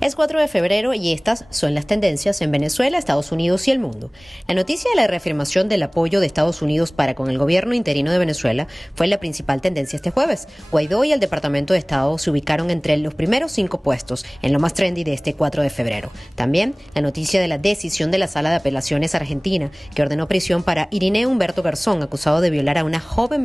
Es 4 de febrero y estas son las tendencias en Venezuela, Estados Unidos y el mundo. La noticia de la reafirmación del apoyo de Estados Unidos para con el gobierno interino de Venezuela fue la principal tendencia este jueves. Guaidó y el Departamento de Estado se ubicaron entre los primeros cinco puestos en lo más trendy de este 4 de febrero. También la noticia de la decisión de la Sala de Apelaciones Argentina, que ordenó prisión para Irineo Humberto Garzón, acusado de violar a una joven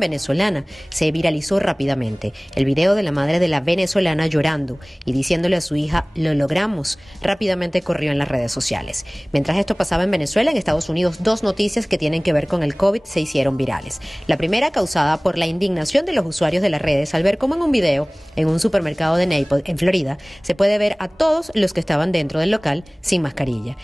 venezolana, se viralizó rápidamente. El video de la madre de la venezolana llorando y diciéndole a su hija, logramos. Rápidamente corrió en las redes sociales. Mientras esto pasaba en Venezuela, en Estados Unidos, dos noticias que tienen que ver con el COVID se hicieron virales. La primera causada por la indignación de los usuarios de las redes al ver cómo en un video en un supermercado de Naples, en Florida, se puede ver a todos los que estaban dentro del local sin mascarilla.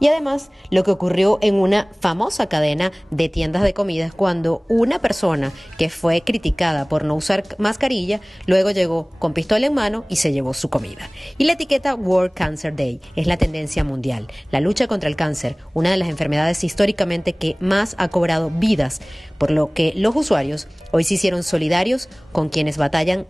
Y además, lo que ocurrió en una famosa cadena de tiendas de comidas cuando una persona que fue criticada por no usar mascarilla, luego llegó con pistola en mano y se llevó su comida. Y la etiqueta World Cancer Day es la tendencia mundial. La lucha contra el cáncer, una de las enfermedades históricamente que más ha cobrado vidas, por lo que los usuarios hoy se hicieron solidarios con quienes batallan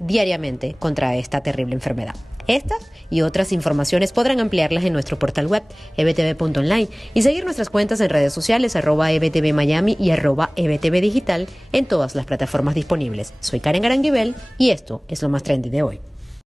diariamente contra esta terrible enfermedad. Estas y otras informaciones podrán ampliarlas en nuestro portal web ebtv.online y seguir nuestras cuentas en redes sociales arroba ebtv Miami y arroba ebtv digital en todas las plataformas disponibles. Soy Karen Aranguibel y esto es lo más trendy de hoy.